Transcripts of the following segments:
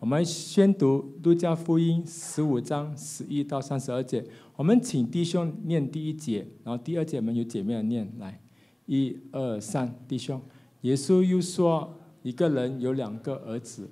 我们宣读路加福音十五章十一到三十二节。我们请弟兄念第一节，然后第二节我们有姐妹念来。一二三，弟兄。耶稣又说：一个人有两个儿子。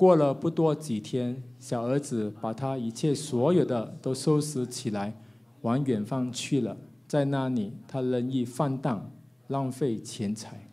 过了不多几天，小儿子把他一切所有的都收拾起来，往远方去了。在那里，他任意放荡，浪费钱财。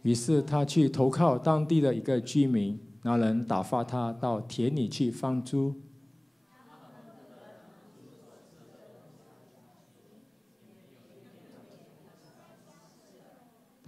于是他去投靠当地的一个居民，那人打发他到田里去放猪。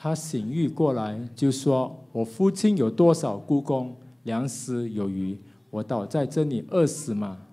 他醒悟过来，就说：“我父亲有多少故宫，粮食有余，我倒在这里饿死吗？”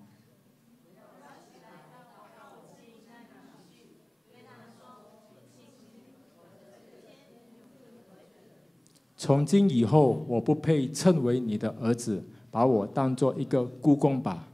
从今以后，我不配称为你的儿子，把我当做一个故宫吧。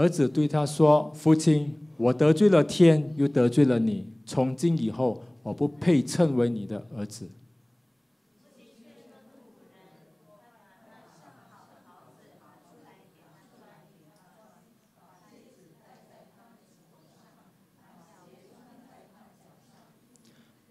儿子对他说：“父亲，我得罪了天，又得罪了你。从今以后，我不配称为你的儿子。”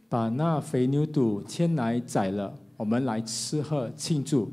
把那肥牛肚牵来宰了，我们来吃喝庆祝。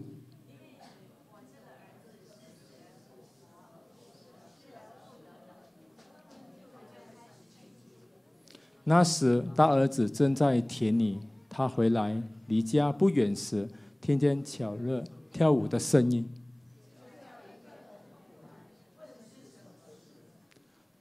那时，大儿子正在田里。他回来，离家不远时，听见巧乐跳舞的声音。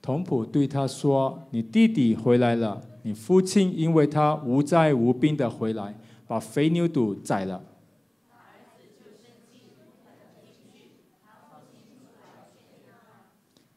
童仆对他说：“你弟弟回来了。你父亲因为他无灾无病的回来，把肥牛肚宰了。”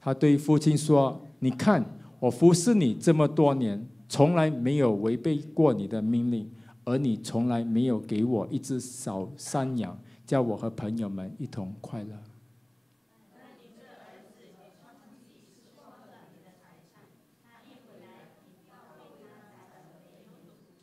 他对父亲说：“你看，我服侍你这么多年。”从来没有违背过你的命令，而你从来没有给我一只小山羊，叫我和朋友们一同快乐。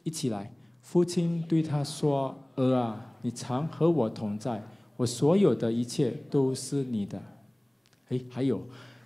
一起来，父亲对他说：“儿啊，你常和我同在，我所有的一切都是你的。”哎，还有。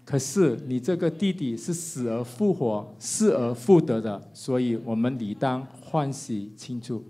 可是你这个弟弟是死而复活、失而复得的，所以我们理当欢喜庆祝。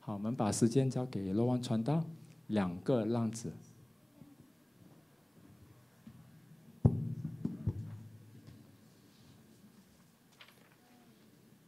好，我们把时间交给罗王传道，两个浪子。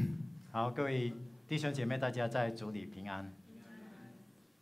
好，各位弟兄姐妹，大家在主里平安。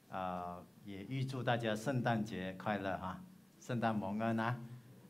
啊，也预祝大家圣诞节快乐哈，圣诞蒙恩啊。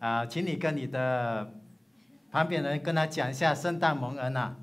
啊，请你跟你的旁边人跟他讲一下圣诞蒙恩呐。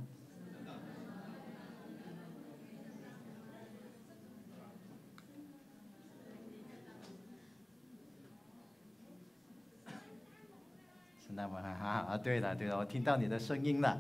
圣诞蒙恩哈啊，对了对了，我听到你的声音了。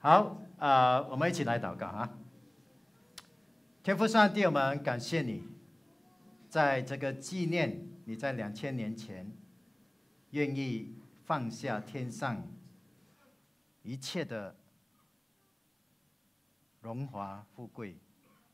好啊，我们一起来祷告啊。天父上帝，我们感谢你。在这个纪念你在两千年前愿意放下天上一切的荣华富贵，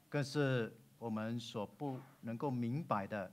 更是我们所不能够明白的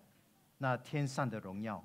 那天上的荣耀。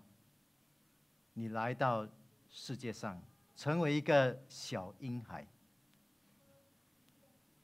你来到世界上，成为一个小婴孩，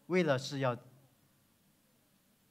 为了是要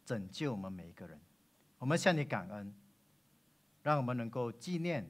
拯救我们每一个人。我们向你感恩，让我们能够纪念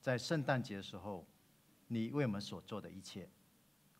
在圣诞节的时候你为我们所做的一切。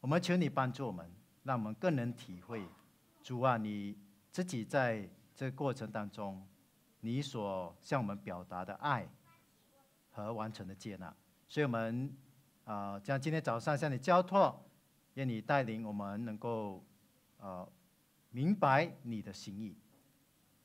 我们求你帮助我们，让我们更能体会主啊，你自己在这个过程当中你所向我们表达的爱和完成的接纳。所以，我们啊，将今天早上向你交托，愿你带领我们能够呃明白你的心意。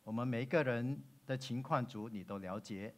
我们每一个人的情况，主你都了解，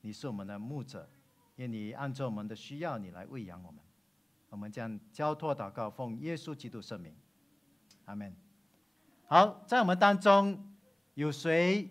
你是我们的牧者，愿你按照我们的需要，你来喂养我们。我们将交托祷告，奉耶稣基督圣名，阿门。好，在我们当中有谁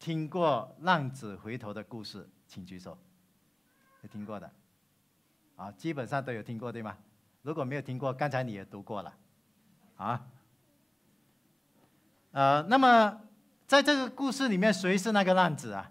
听过浪子回头的故事？请举手。有听过的，啊，基本上都有听过，对吗？如果没有听过，刚才你也读过了，啊，呃，那么在这个故事里面，谁是那个浪子啊？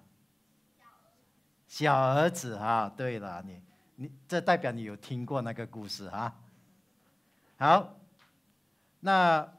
小儿子啊，对了，你你这代表你有听过那个故事啊。好，那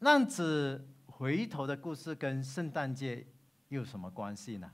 浪子回头的故事跟圣诞节又有什么关系呢？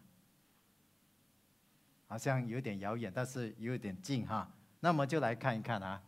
好像有点遥远，但是有点近哈。那我们就来看一看啊。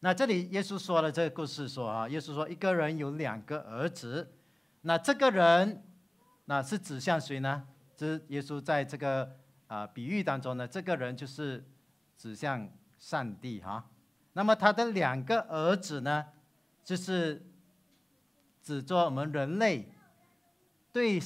那这里耶稣说了这个故事，说啊，耶稣说一个人有两个儿子，那这个人那是指向谁呢？这耶稣在这个啊比喻当中呢，这个人就是指向上帝哈。那么他的两个儿子呢，就是指着我们人类对。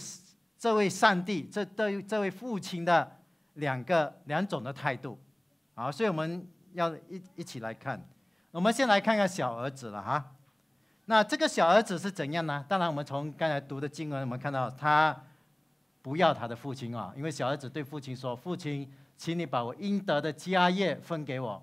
这位上帝，这对这位父亲的两个两种的态度，好，所以我们要一一起来看。我们先来看看小儿子了哈。那这个小儿子是怎样呢？当然，我们从刚才读的经文，我们看到他不要他的父亲啊，因为小儿子对父亲说：“父亲，请你把我应得的家业分给我。”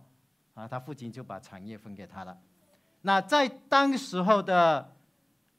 啊，他父亲就把产业分给他了。那在当时候的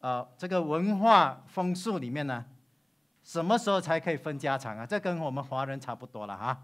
呃这个文化风俗里面呢？什么时候才可以分家产啊？这跟我们华人差不多了哈，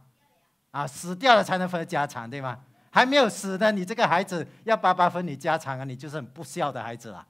啊，死掉了才能分家产，对吗？还没有死的，你这个孩子要爸爸分你家产啊，你就是很不孝的孩子了，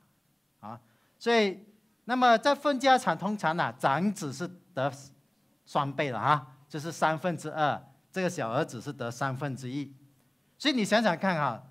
啊，所以，那么在分家产，通常呢，长子是得双倍了哈，就是三分之二，这个小儿子是得三分之一，所以你想想看哈，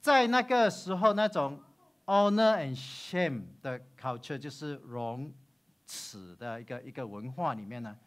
在那个时候那种 honor and shame 的 culture 就是荣。耻的一个一个文化里面呢，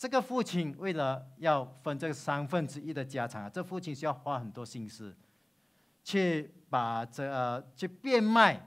这个父亲为了要分这三分之一的家产，这父亲需要花很多心思，去把这呃去变卖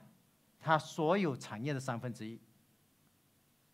他所有产业的三分之一，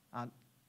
啊，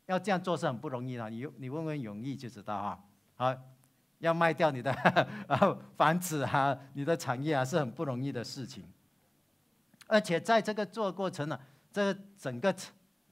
要这样做是很不容易的。你你问问永义就知道哈，好，要卖掉你的 房子啊，你的产业啊，是很不容易的事情。而且在这个做过程呢，这整个。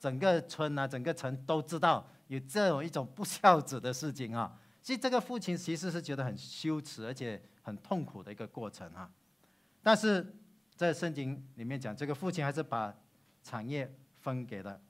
整个村啊，整个城都知道有这种一种不孝子的事情啊，所以这个父亲其实是觉得很羞耻，而且很痛苦的一个过程啊。但是在圣经里面讲，这个父亲还是把产业分给了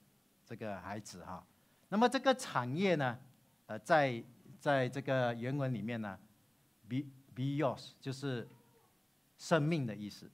这个孩子哈。那么这个产业呢，呃，在在这个原文里面呢，be be yours 就是生命的意思，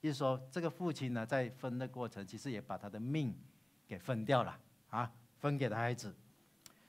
意思说这个父亲呢，在分的过程，其实也把他的命。给分掉了啊，分给了孩子。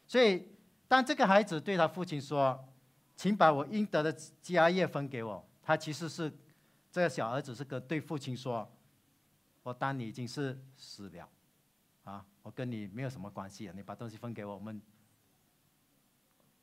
所以，当这个孩子对他父亲说：“请把我应得的家业分给我。”他其实是这个小儿子是跟对父亲说：“我当你已经是死了，啊，我跟你没有什么关系了。你把东西分给我，我们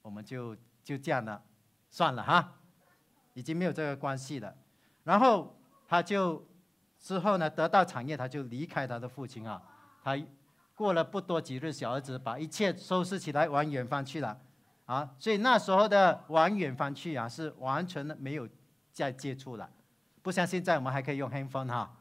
我们就就这样了，算了哈，已经没有这个关系了。”然后他就之后呢，得到产业，他就离开他的父亲啊。他过了不多几日，小儿子把一切收拾起来，往远方去了，啊，所以那时候的往远方去啊，是完全的没有再接触了，不像现在我们还可以用 handphone 哈，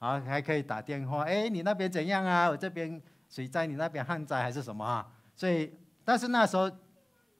啊，还可以打电话，哎，你那边怎样啊？我这边水灾，你那边旱灾还是什么啊？所以，但是那时候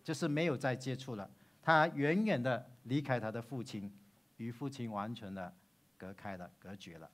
就是没有再接触了，他远远的离开他的父亲，与父亲完全的隔开了，隔绝了，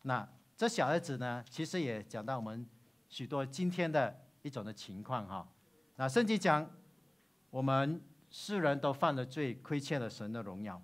那。这小儿子呢，其实也讲到我们许多今天的一种的情况哈。那圣经讲，我们世人都犯了罪，亏欠了神的荣耀。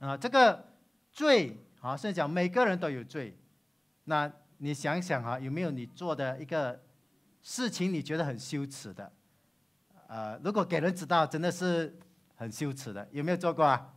啊，这个罪啊，圣经讲每个人都有罪。那你想想哈，有没有你做的一个事情，你觉得很羞耻的？呃，如果给人知道，真的是很羞耻的，有没有做过啊？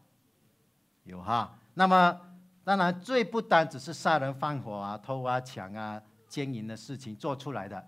有哈。那么。当然，罪不单只是杀人放火啊、偷啊、抢啊、奸淫的事情做出来的，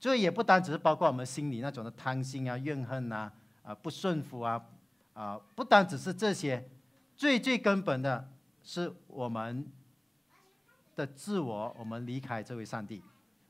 这也不单只是包括我们心里那种的贪心啊、怨恨呐、啊不顺服啊，啊，不单只是这些，最最根本的是我们的自我，我们离开这位上帝，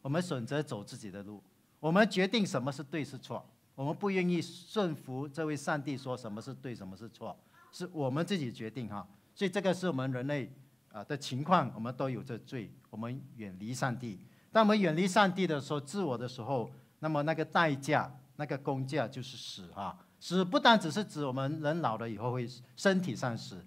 我们选择走自己的路，我们决定什么是对是错，我们不愿意顺服这位上帝说什么是对，什么是错，是我们自己决定哈。所以这个是我们人类啊的情况，我们都有这罪，我们远离上帝。当我们远离上帝的时候，自我的时候，那么那个代价，那个工价就是死啊！死不单只是指我们人老了以后会身体上死，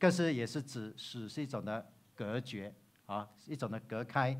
更是也是指死是一种的隔绝啊，一种的隔开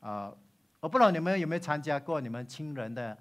啊。我不知道你们有没有参加过你们亲人的，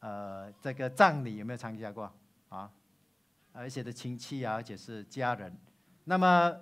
呃，这个葬礼有没有参加过啊？而且的亲戚啊，而且是家人。那么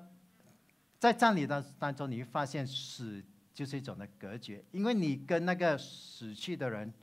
在葬礼当当中，你会发现死就是一种的隔绝，因为你跟那个死去的人，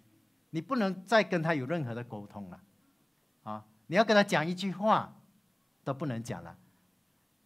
你不能再跟他有任何的沟通了，啊，你要跟他讲一句话都不能讲了，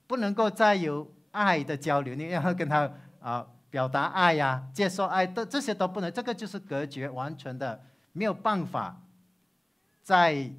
不能够再有爱的交流，你要跟他啊。表达爱呀，接受爱的这些都不能，这个就是隔绝，完全的没有办法再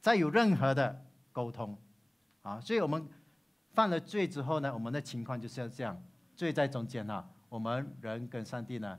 再有任何的沟通啊！所以我们犯了罪之后呢，我们的情况就是要这样，罪在中间哈，我们人跟上帝呢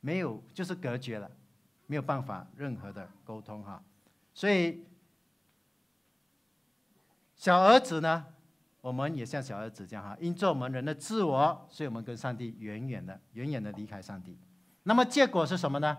没有就是隔绝了，没有办法任何的沟通哈，所以小儿子呢。我们也像小儿子这样哈，因做我们人的自我，所以我们跟上帝远远的、远远的离开上帝。那么结果是什么呢？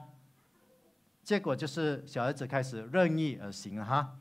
结果就是小儿子开始任意而行了哈，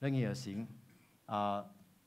任意而行，啊，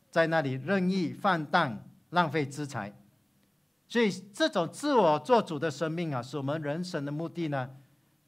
在那里任意放荡、浪费资财。所以这种自我做主的生命啊，是我们人生的目的呢，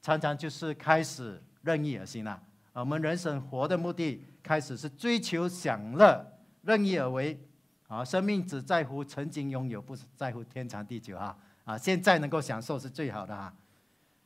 常常就是开始任意而行了。我们人生活的目的开始是追求享乐，任意而为。啊，生命只在乎曾经拥有，不在乎天长地久哈。啊，现在能够享受是最好的哈。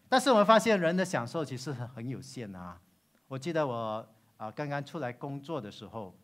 但是我们发现人的享受其实很有限的啊。我记得我啊刚刚出来工作的时候，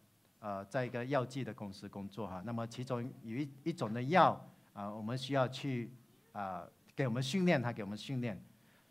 呃，在一个药剂的公司工作哈。那么其中有一一种的药啊，我们需要去啊给我们训练，他给我们训练。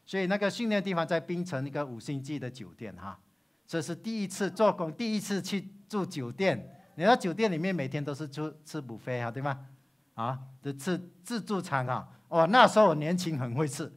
所以那个训练地方在槟城一个五星级的酒店哈。这是第一次做工，第一次去住酒店。你到酒店里面每天都是吃吃补飞啊，对吗？啊，就吃自助餐啊。哦，那时候我年轻很会吃，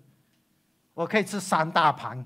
我可以吃三大盘，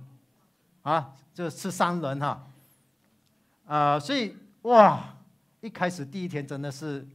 啊，就吃三轮哈。啊，所以哇，一开始第一天真的是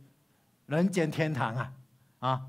人间天堂啊，啊，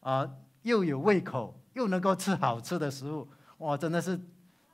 啊，又有胃口，又能够吃好吃的食物，哇，真的是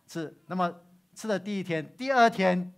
吃。那么吃的第一天，第二天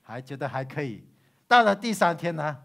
还觉得还可以。到了第三天呢，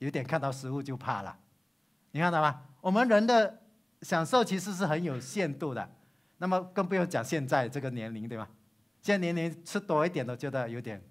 有点看到食物就怕了，你看到吗？我们人的享受其实是很有限度的，那么更不用讲现在这个年龄，对吧？现在年龄吃多一点都觉得有点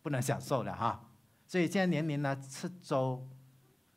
不能享受了哈。所以现在年龄呢，吃粥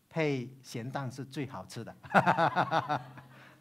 配咸蛋是最好吃的。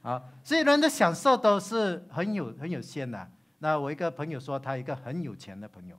好，所以人的享受都是很有很有限的。那我一个朋友说，他一个很有钱的朋友，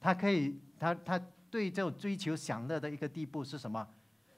他可以，他他。对这种追求享乐的一个地步是什么？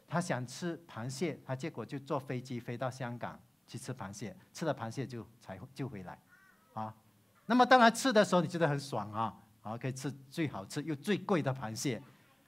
他想吃螃蟹，他结果就坐飞机飞到香港去吃螃蟹，吃了螃蟹就才就回来，啊，那么当然吃的时候你觉得很爽啊，啊，可以吃最好吃又最贵的螃蟹，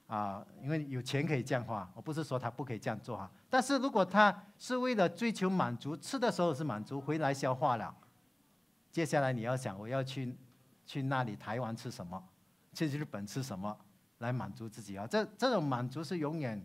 啊，因为有钱可以这样花。我不是说他不可以这样做哈，但是如果他是为了追求满足，吃的时候是满足，回来消化了，接下来你要想我要去去那里台湾吃什么，去日本吃什么？来满足自己啊！这这种满足是永远，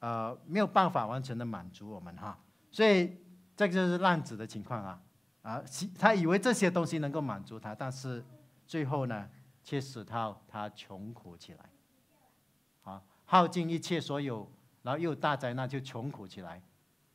呃，没有办法完全的满足我们哈。所以这个就是浪子的情况啊啊！他以为这些东西能够满足他，但是最后呢，却使他他穷苦起来，耗尽一切所有，然后又大灾难就穷苦起来，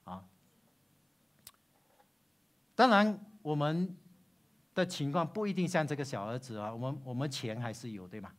啊。当然，我们的情况不一定像这个小儿子啊，我们我们钱还是有，对吗？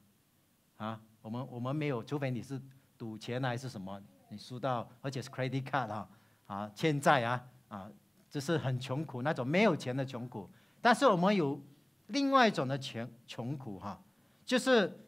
啊，我们我们没有，除非你是赌钱还是什么，你输到，而且是 credit card 啊，啊，欠债啊，啊，这是很穷苦那种没有钱的穷苦。但是我们有另外一种的穷穷苦哈，就是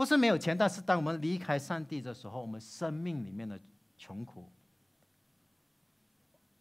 不是没有钱，但是当我们离开上帝的时候，我们生命里面的穷苦。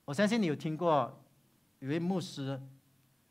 我相信你有听过一位牧师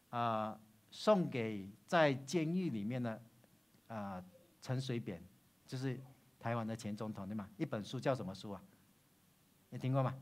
啊，送给在监狱里面的啊。陈水扁就是台湾的前总统对吗？一本书叫什么书啊？你听过吗？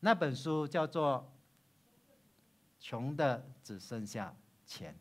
那本书叫做穷的只剩下钱。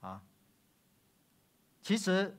啊，其实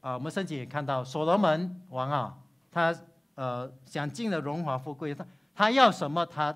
啊，我们圣经也看到所罗门王啊，他呃想尽了荣华富贵，他他要什么他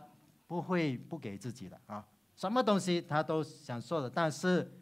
不会不给自己的啊，什么东西他都想做的，但是。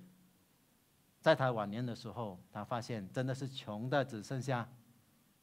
在他晚年的时候，他发现真的是穷的只剩下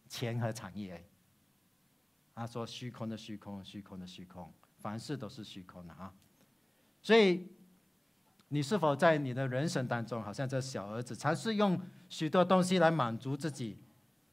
钱和产业。他说：“虚空的虚空，虚空的虚空，凡事都是虚空的啊！”所以，你是否在你的人生当中，好像这小儿子，尝试用许多东西来满足自己，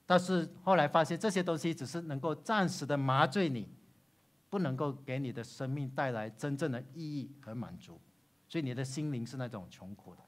但是后来发现这些东西只是能够暂时的麻醉你，不能够给你的生命带来真正的意义和满足，所以你的心灵是那种穷苦的。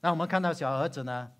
那我们看到小儿子呢，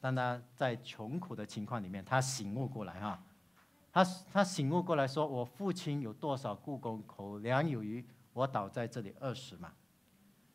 当他在穷苦的情况里面，他醒悟过来哈，他他醒悟过来说：“我父亲有多少故宫，口粮有余，我倒在这里饿死嘛。”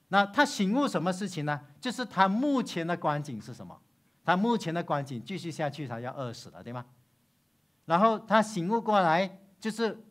那他醒悟什么事情呢？就是他目前的光景是什么？他目前的光景继续下去，他要饿死了，对吗？然后他醒悟过来，就是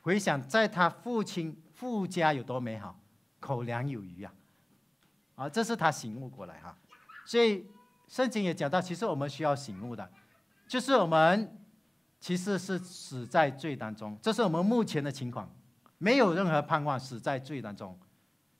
回想在他父亲父家有多美好，口粮有余啊，啊，这是他醒悟过来哈。所以圣经也讲到，其实我们需要醒悟的，就是我们其实是死在罪当中，这是我们目前的情况，没有任何盼望，死在罪当中。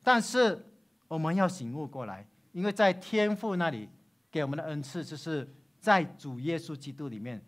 但是我们要醒悟过来，因为在天父那里给我们的恩赐，就是在主耶稣基督里面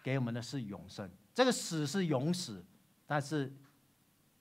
给我们的是永生。这个死是永死，但是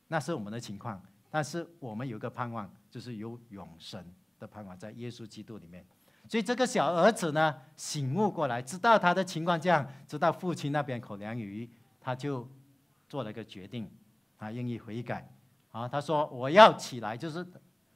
那是我们的情况，但是我们有一个盼望，就是有永生的盼望，在耶稣基督里面。所以这个小儿子呢，醒悟过来，知道他的情况这样，知道父亲那边口粮鱼，他就做了一个决定，啊，愿意悔改，啊，他说我要起来，就是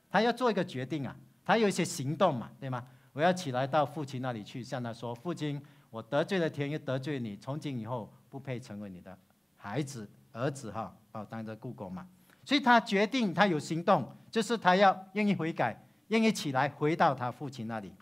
他要做一个决定啊，他有一些行动嘛，对吗？我要起来到父亲那里去，向他说，父亲，我得罪了天，又得罪你，从今以后不配成为你的孩子儿子哈，把我当着故宫嘛。所以他决定，他有行动，就是他要愿意悔改，愿意起来回到他父亲那里。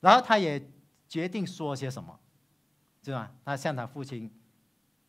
然后他也决定说些什么，对吧？他向他父亲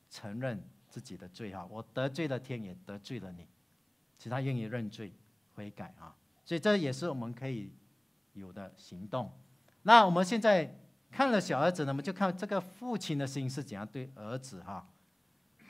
承认自己的罪哈，我得罪了天，也得罪了你，其他愿意认罪悔改啊，所以这也是我们可以有的行动。那我们现在看了小儿子呢，我们就看这个父亲的心是怎样对儿子哈。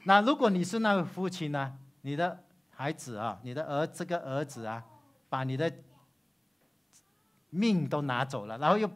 那如果你是那位父亲呢，你的孩子啊，你的儿这个儿子啊，把你的命都拿走了，然后又。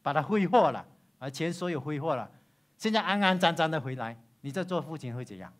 把他挥霍了，而钱所有挥霍了，现在安安脏脏的回来，你这做父亲会怎样？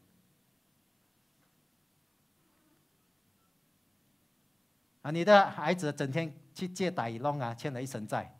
啊，你的孩子整天去借贷弄啊，欠了一身债，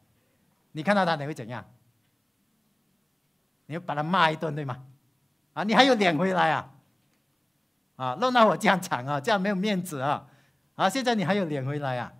你看到他你会怎样？你要把他骂一顿对吗？啊，你还有脸回来啊？啊，弄到我这样惨啊，这样没有面子啊！啊，现在你还有脸回来啊？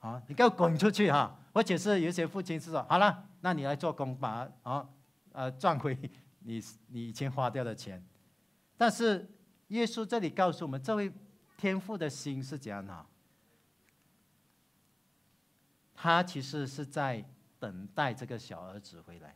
啊，你给我滚出去哈！或者是有些父亲是说，好了。那你来做工，把啊呃赚回你你以前花掉的钱。但是耶稣这里告诉我们，这位天父的心是怎样的？他其实是在等待这个小儿子回来。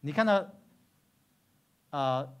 你看到，呃，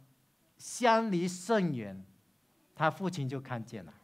相离甚远，他父亲就看见了。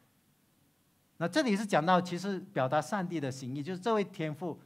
那这里是讲到，其实表达上帝的心意，就是这位天父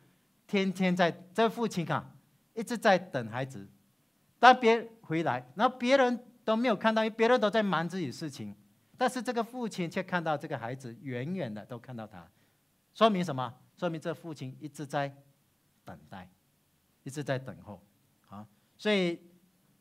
天天在这父亲啊。一直在等孩子，当别回来，然后别人都没有看到，因为别人都在忙自己事情，但是这个父亲却看到这个孩子远远的都看到他，说明什么？说明这父亲一直在等待，一直在等候，啊，所以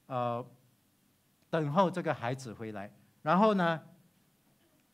呃，等候这个孩子回来，然后呢，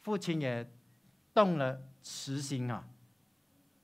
父亲也动了慈心啊，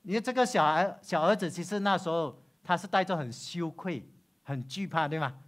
因为这个小孩小儿子其实那时候。他是带着很羞愧、很惧怕，对吗？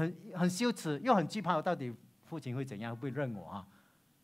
很很羞耻，又很惧怕，到底父亲会怎样？会不会认我啊？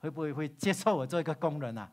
会不会会接受我做一个工人啊？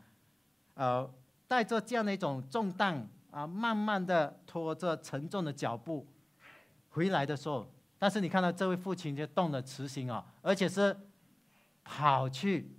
呃，带着这样的一种重担啊，慢慢的拖着沉重的脚步回来的时候，但是你看到这位父亲就动了慈心啊，而且是跑去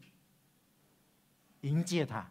迎接他，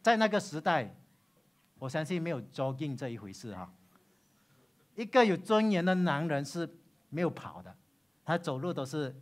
在那个时代。我相信没有 Jo ging 这一回事哈。一个有尊严的男人是没有跑的，他走路都是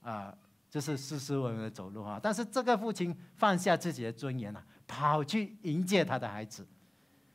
啊就是斯斯文文的走路哈。但是这个父亲放下自己的尊严啊，跑去迎接他的孩子，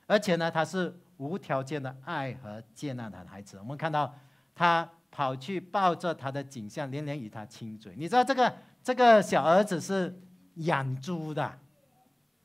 而且呢，他是无条件的爱和接纳他的孩子。我们看到他跑去抱着他的景象，连连与他亲嘴。你知道这个这个小儿子是养猪的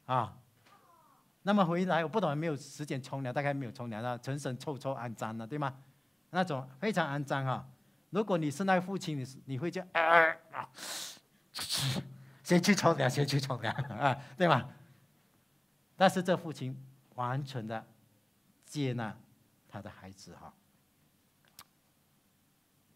啊。那么回来，我不懂，没有时间冲凉，大概没有冲凉了，全身臭臭肮脏的，对吗？那种非常肮脏啊！如果你是那个父亲，你是你会叫啊，先去冲凉，先去冲凉 啊，对吗？但是这父亲完全的接纳他的孩子哈。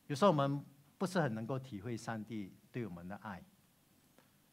有时候我们不是很能够体会上帝对我们的爱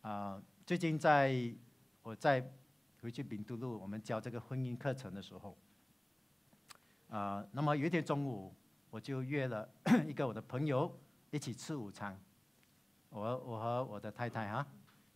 啊。最近在我在。回去丙都路，我们教这个婚姻课程的时候，啊，那么有一天中午，我就约了 一个我的朋友一起吃午餐。我我和我的太太哈，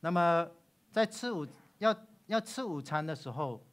那么在吃午要要吃午餐的时候，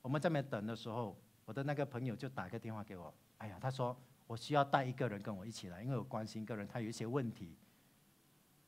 我们在那边等的时候，我的那个朋友就打个电话给我，哎呀，他说我需要带一个人跟我一起来，因为我关心一个人，他有一些问题。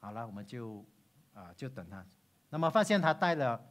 好了，我们就啊就等他，那么发现他带了。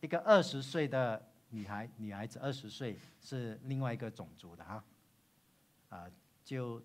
一个二十岁的女孩，女孩子二十岁是另外一个种族的哈，啊，就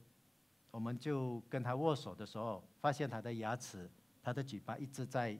我们就跟他握手的时候，发现他的牙齿、他的嘴巴一直在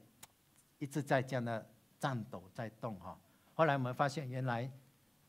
一直在这样的颤抖在动哈。后来我们发现，原来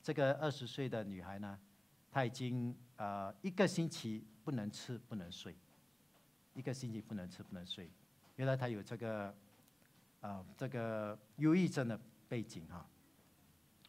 这个二十岁的女孩呢，她已经呃一个星期不能吃不能睡，一个星期不能吃不能睡，原来她有这个呃这个忧郁症的。背景哈，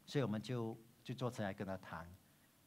所以我们就就坐下来跟他谈。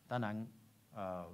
当然，呃，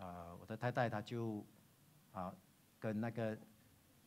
呃，我的太太她就啊跟那个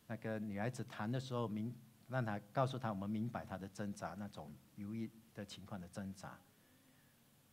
那个女孩子谈的时候，明让她告诉她我们明白她的挣扎，那种犹豫的情况的挣扎。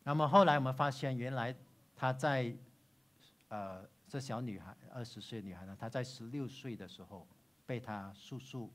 那么后来我们发现，原来她在呃这小女孩二十岁女孩呢，她在十六岁的时候被她叔叔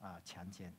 啊强奸。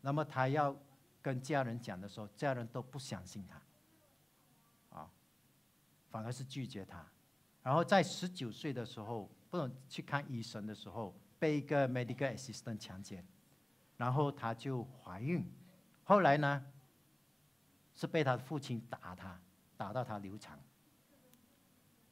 那么他要跟家人讲的时候，家人都不相信他，啊，反而是拒绝他。然后在十九岁的时候，不能去看医生的时候，被一个 medical assistant 强奸，然后他就怀孕。后来呢，是被他的父亲打他，打到他流产。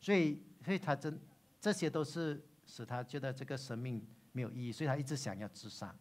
所以，所以他真这些都是使他觉得这个生命没有意义，所以他一直想要自杀。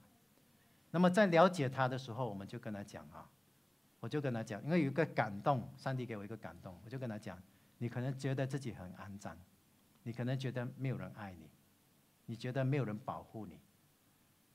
那么在了解他的时候，我们就跟他讲啊，我就跟他讲，因为有一个感动，上帝给我一个感动，我就跟他讲，你可能觉得自己很肮脏，你可能觉得没有人爱你，你觉得没有人保护你，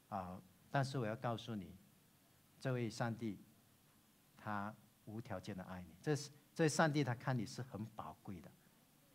啊，但是我要告诉你，这位上帝，他无条件的爱你，这是这位上帝他看你是很宝贵的，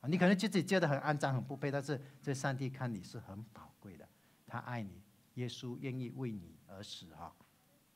啊，你可能自己觉得很肮脏很不配，但是这上帝看你是很宝贵的，他爱你。耶稣愿意为你而死哈，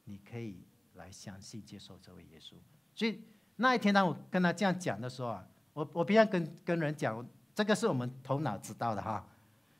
你可以来相信接受这位耶稣。所以那一天当我跟他这样讲的时候啊，我我平常跟跟人讲，这个是我们头脑知道的哈。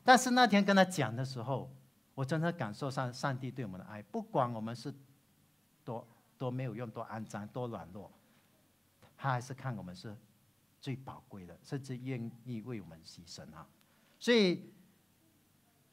但是那天跟他讲的时候，我真的感受上上帝对我们的爱，不管我们是多多没有用、多肮脏、多软弱，他还是看我们是最宝贵的，甚至愿意为我们牺牲啊。所以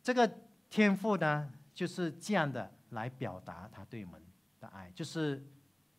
这个。天赋呢，就是这样的来表达他对我们的爱，就是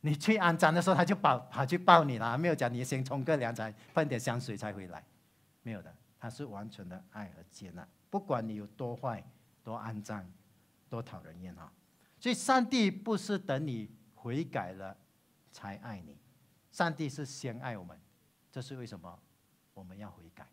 你最肮脏的时候，他就跑跑去抱你了，没有讲你先冲个凉才喷点香水才回来，没有的，他是完全的爱和接纳，不管你有多坏、多肮脏、多讨人厌啊。所以上帝不是等你悔改了才爱你，上帝是先爱我们，这是为什么我们要悔改？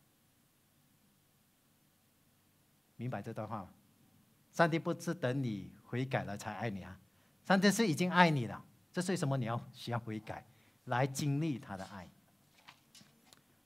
明白这段话吗？上帝不是等你悔改了才爱你啊，上帝是已经爱你了，这是为什么你要需要悔改来经历他的爱？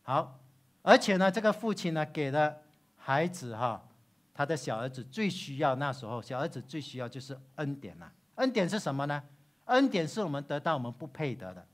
好，而且呢，这个父亲呢给了孩子哈，他的小儿子最需要那时候，小儿子最需要就是恩典了。恩典是什么呢？恩典是我们得到我们不配得的。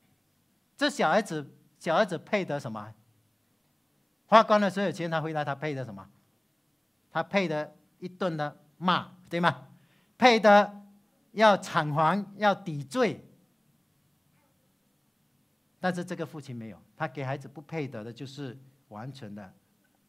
这小孩子，小儿子配得什么？花光了所有钱，他回来他配得什么？他配得一顿的。骂对吗？配的要偿还，要抵罪。但是这个父亲没有，他给孩子不配得的，就是完全的、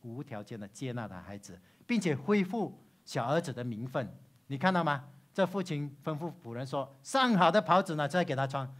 无条件的接纳他孩子，并且恢复小儿子的名分。你看到吗？这父亲吩咐仆人说：“上好的袍子呢，再给他穿。”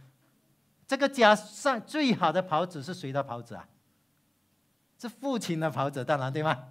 这个家上最好的袍子是谁的袍子啊？是父亲的袍子，当然对吗？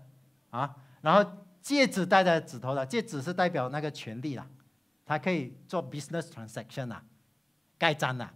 啊，然后戒指戴在指头的，戒指是代表那个权利啦，他可以做 business transaction 啊，盖章呐，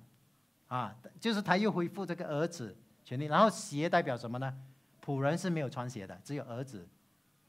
啊，就是他又恢复这个儿子权利。然后鞋代表什么呢？仆人是没有穿鞋的，只有儿子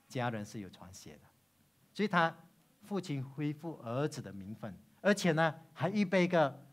家人是有穿鞋的，所以他父亲恢复儿子的名分，而且呢还预备一个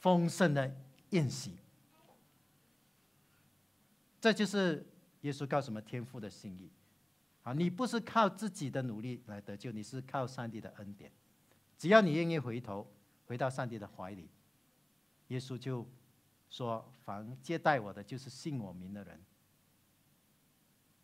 丰盛的宴席，这就是耶稣告诉我们天父的心意。啊，你不是靠自己的努力来得救，你是靠上帝的恩典。只要你愿意回头，回到上帝的怀里，耶稣就说：“凡接待我的，就是信我名的人，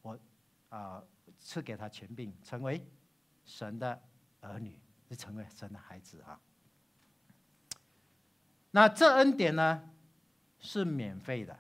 我啊赐给他权柄，成为神的儿女，是成为神的孩子啊。”那这恩典呢，是免费的，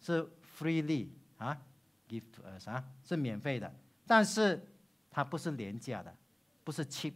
是 freely 啊。give 呃啥是免费的，但是它不是廉价的，不是 cheap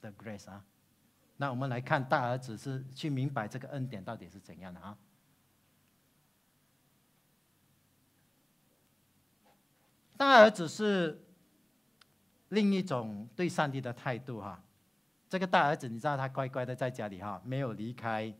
的 grace 啊。那我们来看大儿子是去明白这个恩典到底是怎样的啊。大儿子是另一种对上帝的态度哈。这个大儿子你知道他乖乖的在家里哈，没有离开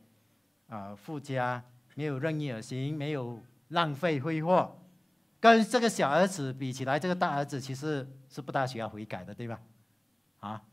啊富家，没有任意而行，没有浪费挥霍。跟这个小儿子比起来，这个大儿子其实是不大需要悔改的，对吧？啊，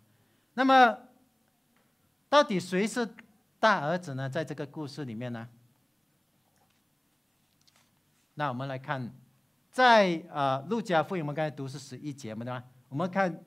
那么到底谁是大儿子呢？在这个故事里面呢？那我们来看，在啊路加福音，我们刚才读是十一节嘛，对吧？我们看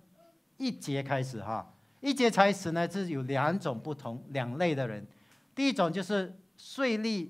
一节开始哈，一节开始呢是有两种不同两类的人，第一种就是税吏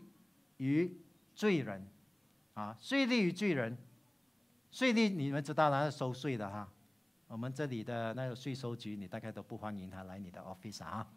与罪人。啊，税吏与罪人，税吏你们知道他是收税的哈。我们这里的那个税收局，你大概都不欢迎他来你的 office 啊。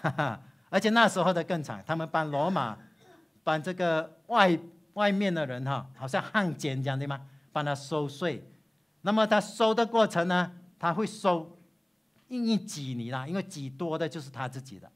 哈哈，而且那时候的更惨，他们帮罗马，帮这个外外面的人哈，好像汉奸这样的吗？帮他收税。那么他收的过程呢，他会收，硬硬挤你啦，因为挤多的就是他自己的，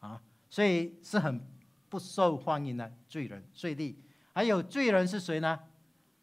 啊，所以是很不受欢迎的罪人税吏。还有罪人是谁呢？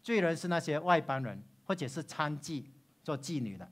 罪人是那些外邦人，或者是娼妓做妓女的。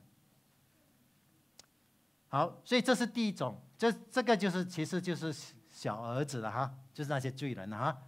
好，所以这是第一种，这这个就是其实就是小儿子了哈，就是那些罪人了哈。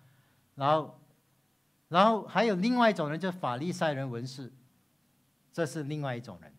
然后，然后还有另外一种人，就是法利赛人文士，这是另外一种人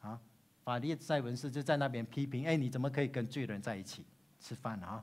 啊。法利赛文士就在那边批评：哎，你怎么可以跟罪人在一起吃饭啊？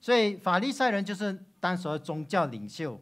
所以法利赛人就是当时的宗教领袖。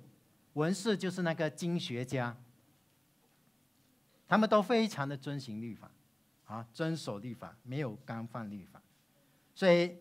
文士就是那个经学家，他们都非常的遵循律法，啊，遵守律法，没有干犯律法。所以，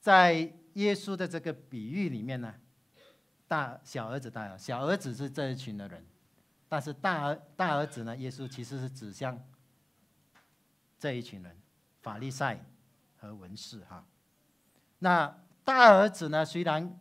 在耶稣的这个比喻里面呢，大小儿子大儿小儿子是这一群的人，但是大儿大儿子呢，耶稣其实是指向这一群人，法利赛和文士哈。那大儿子呢，虽然。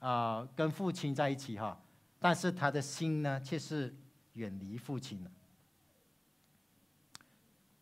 啊，跟父亲在一起哈，但是他的心呢，却是远离父亲了。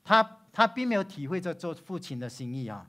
他他并没有体会这做父亲的心意啊，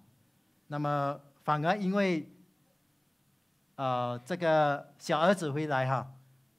那么反而因为，呃，这个小儿子回来哈，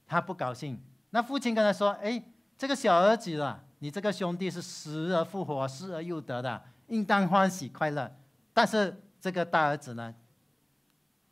他不高兴。那父亲跟他说：“哎，这个小儿子啊，你这个兄弟是死而复活，失而又得的，应当欢喜快乐。但是这个大儿子呢？”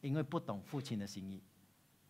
因为不懂父亲的心意，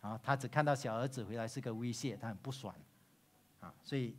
啊，他只看到小儿子回来是个威胁，他很不爽，啊，所以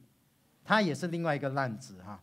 他也是另外一个浪子哈。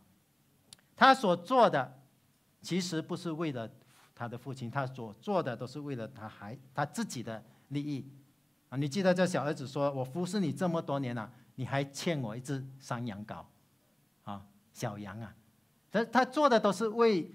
他所做的其实不是为了他的父亲，他所做的都是为了他孩他自己的利益，啊，你记得这小儿子说：“我服侍你这么多年了，你还欠我一只山羊羔，啊，小羊啊。”他他做的都是为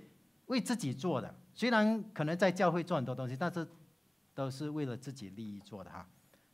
为自己做的，虽然可能在教会做很多东西，但是。都是为了自己利益做的哈，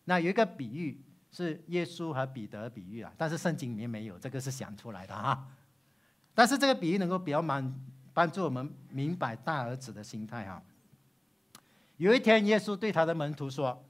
那有一个比喻是耶稣和彼得比喻啊，但是圣经里面没有，这个是想出来的哈。但是这个比喻能够比较满帮助我们明白大儿子的心态哈。有一天，耶稣对他的门徒说：“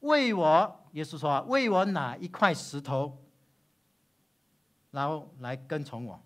为我，耶稣说，为我拿一块石头，然后来跟从我。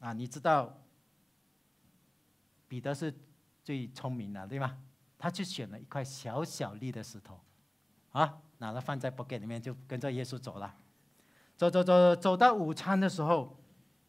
啊，你知道，彼得是最聪明的，对吗？他就选了一块小小粒的石头，啊，拿了放在布袋里面，就跟着耶稣走了。走走走，走到午餐的时候，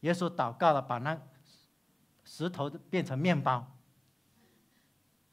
耶稣祷告了，把那石头变成面包。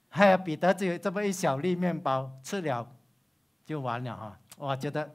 还有彼得只有这么一小粒面包，吃了就完了哈。我觉得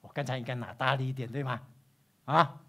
我刚才应该拿大力一点，对吗？啊，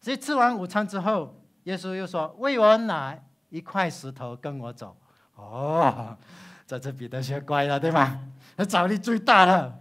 所以吃完午餐之后，耶稣又说：“为我拿一块石头跟我走。”哦，这次彼得学乖了，对吗？他找力最大了，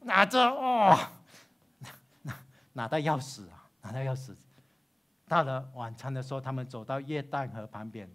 拿着哦，拿拿到钥匙啊，拿到钥匙。到了晚餐的时候，他们走到约旦河旁边。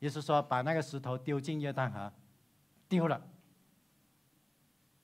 也是说，把那个石头丢进约旦河，丢了，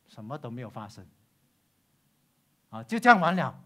什么都没有发生，啊，就这样完了。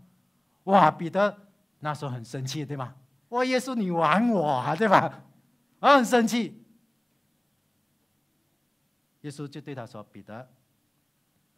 哇，彼得那时候很生气，对吗？哇，耶稣你玩我啊，对吧？我，很生气。耶稣就对他说：“彼得，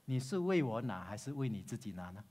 你是为我拿还是为你自己拿呢？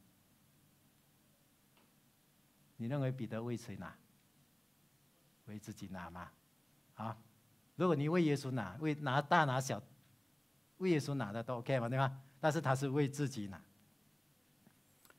你认为彼得为谁拿？为自己拿吗？啊？”如果你为耶稣拿，为拿大拿小，为耶稣拿的都 OK 嘛，对吧？但是他是为自己拿，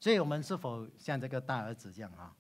所以我们是否像这个大儿子一样啊？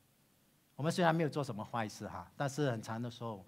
我们虽然没有做什么坏事哈，但是很长的时候，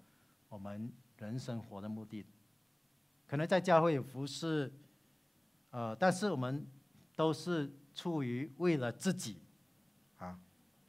我们人生活的目的，可能在教会服侍，呃，但是我们都是出于为了自己，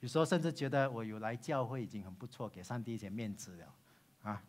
有时候甚至觉得我有来教会已经很不错，给上帝一些面子了，啊。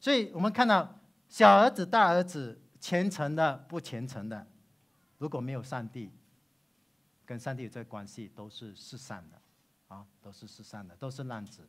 所以我们看到小儿子、大儿子虔诚的、不虔诚的，如果没有上帝，跟上帝有这个关系，都是世上的，啊，都是世上的，都是浪子。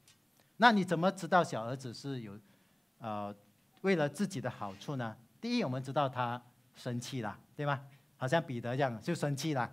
那你怎么知道小儿子是有，呃，为了自己的好处呢？第一，我们知道他生气了，对吗？好像彼得这样就生气了，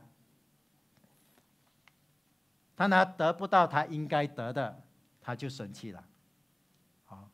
他拿得不到他应该得的，他就生气了。好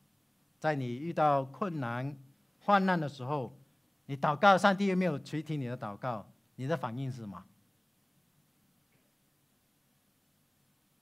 在你遇到困难、患难的时候，你祷告，上帝有没有垂听你的祷告？你的反应是什么？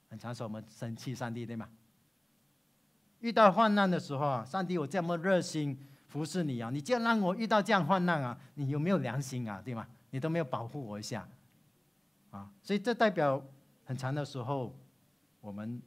很常说我们生气上帝，对吗？遇到患难的时候啊，上帝我这么热心服侍你啊，你竟然让我遇到这样患难啊，你有没有良心啊？对吗？你都没有保护我一下，啊，所以这代表很长的时候，我们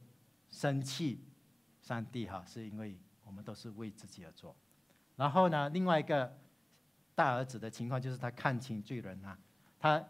生气上帝哈，是因为。我们都是为自己而做，然后呢，另外一个大儿子的情况就是他看清罪人啊，他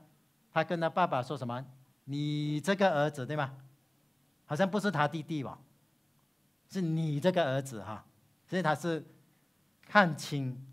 他跟他爸爸说什么？你这个儿子对吗？好像不是他弟弟吧？是你这个儿子哈，所以他是看清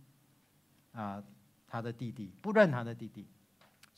啊他的弟弟，不认他的弟弟，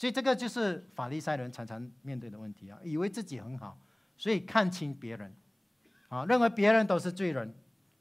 所以这个就是法利赛人常常面对的问题啊，以为自己很好，所以看清别人，啊，认为别人都是罪人。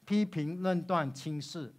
批评、论断、轻视，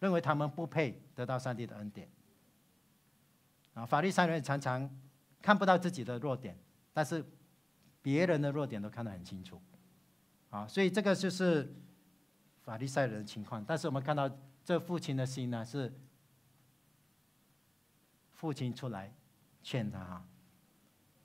认为他们不配得到上帝的恩典。啊，法利赛人常常看不到自己的弱点，但是别人的弱点都看得很清楚。啊，所以这个就是法利赛人的情况。但是我们看到这父亲的心呢，是父亲出来劝他哈，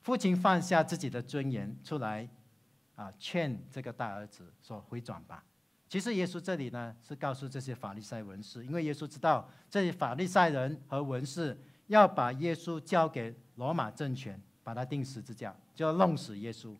父亲放下自己的尊严出来啊，劝这个大儿子说：“回转吧。”其实耶稣这里呢是告诉这些法利赛文士，因为耶稣知道这些法利赛人和文士要把耶稣交给罗马政权，把他钉十字架，就要弄死耶稣，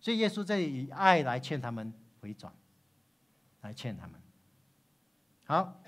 所以耶稣这里以爱来劝他们回转，来劝他们。好，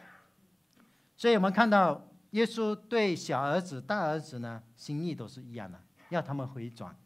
所以我们看到耶稣对小儿子、大儿子呢心意都是一样的，要他们回转，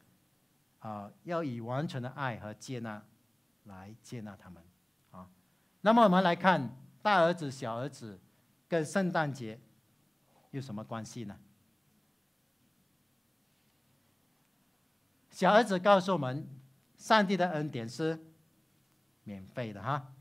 啊，要以完全的爱和接纳来接纳他们。啊那么我们来看大儿子、小儿子跟圣诞节有什么关系呢？小儿子告诉我们，上帝的恩典是免费的哈。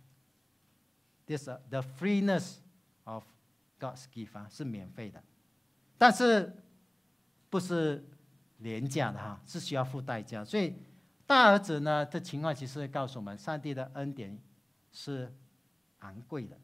This the freeness of God's gift 啊，是免费的，但是不是廉价的哈，是需要付代价。所以大儿子呢的情况其实告诉我们，上帝的恩典是。昂贵的。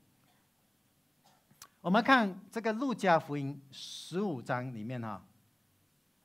我们看这个路加福音十五章里面哈，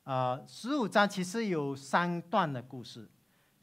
呃，十五章其实有三段的故事。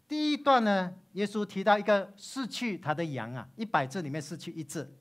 第一段呢，耶稣提到一个失去他的羊啊，一百字里面失去一字，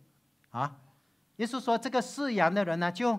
啊，耶稣说这个失羊的人呢，就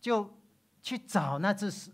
就去找那只失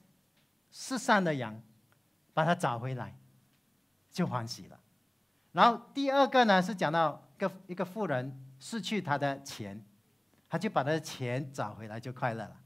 失散的羊，把它找回来，就欢喜了。然后第二个呢，是讲到一个一个富人失去他的钱，他就把他的钱找回来，就快乐了。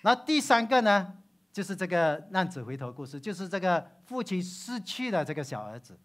然后第三个呢？就是这个浪子回头故事，就是这个父亲失去了这个小儿子。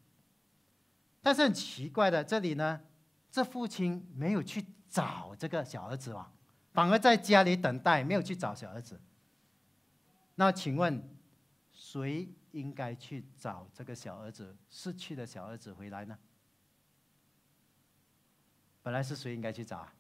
但是很奇怪的，这里呢，这父亲没有去找这个小儿子啊，反而在家里等待，没有去找小儿子。那请问，谁应该去找这个小儿子失去的小儿子回来呢？本来是谁应该去找啊？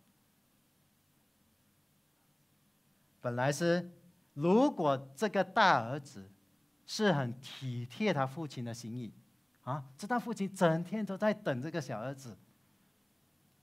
本来是。如果这个大儿子是很体贴他父亲的心意，啊，知道父亲整天都在等这个小儿子。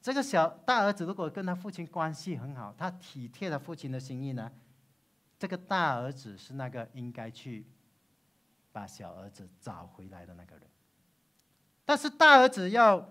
这个小大儿子如果跟他父亲关系很好，他体贴他父亲的心意呢，这个大儿子是那个应该去把小儿子找回来的那个人。但是大儿子要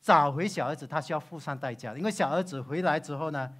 找回小儿子，他需要付上代价，因为小儿子回来之后呢。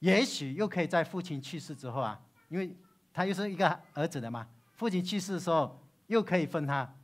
也许又可以在父亲去世之后啊，因为他又是一个儿子的嘛，父亲去世的时候又可以分他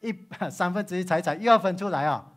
一 三分之一财产，又要分出来啊。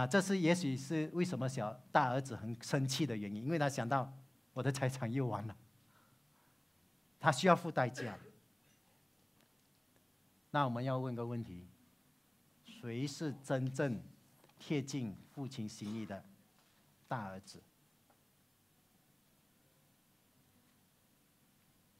那这是也许是为什么小大儿子很生气的原因，因为他想到我的财产又完了，他需要付代价。那我们要问个问题：谁是真正贴近父亲心意的大儿子？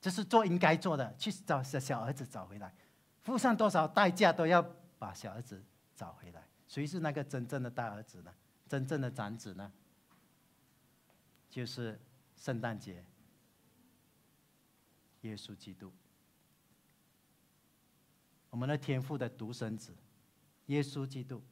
这是做应该做的，去找小小儿子找回来，付上多少代价都要把小儿子找回来。谁是那个真正的大儿子呢？真正的长子呢？就是圣诞节，耶稣基督，我们的天父的独生子，耶稣基督。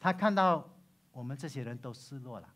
他看到我们这些人都失落了，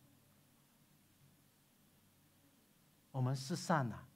我们失散了。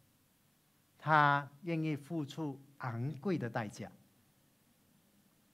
他愿意付出昂贵的代价，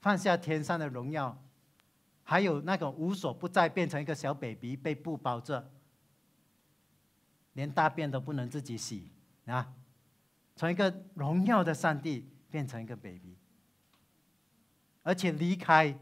放下天上的荣耀，还有那个无所不在，变成一个小 baby 被布包着，连大便都不能自己洗啊！从一个荣耀的上帝变成一个 baby，而且离开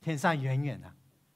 天上远远的，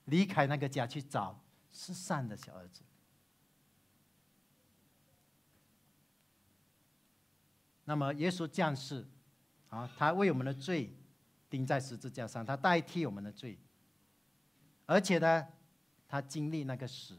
离开那个家去找失散的小儿子。那么，耶稣降世，啊，他为我们的罪钉在十字架上，他代替我们的罪，而且呢，他经历那个死，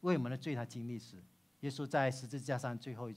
为我们的罪他经历死。耶稣在十字架上最后一，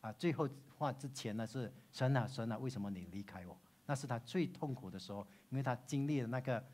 啊，最后话之前呢是神啊神啊，为什么你离开我？那是他最痛苦的时候，因为他经历了那个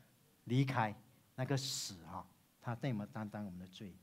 离开，那个死啊，他为我们担当我们的罪。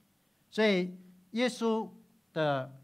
所以，耶稣的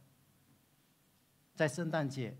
在圣诞节。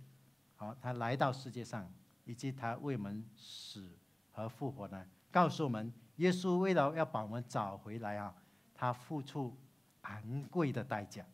好，他来到世界上，以及他为我们死和复活呢？告诉我们，耶稣为了要把我们找回来啊，他付出昂贵的代价，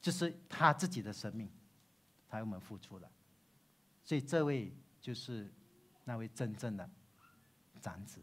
就是他自己的生命，他为我们付出了。所以这位就是那位真正的长子。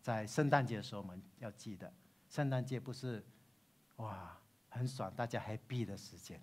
在圣诞节的时候，我们要记得，圣诞节不是哇很爽，大家 happy 的时间。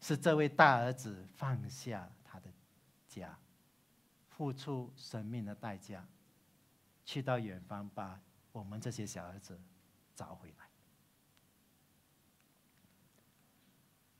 是这位大儿子放下他的家，付出生命的代价，去到远方把我们这些小儿子找回来。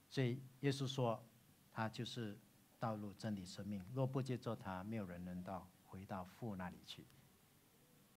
所以耶稣说，他就是道路、真理、生命。若不接受他，没有人能到回到父那里去。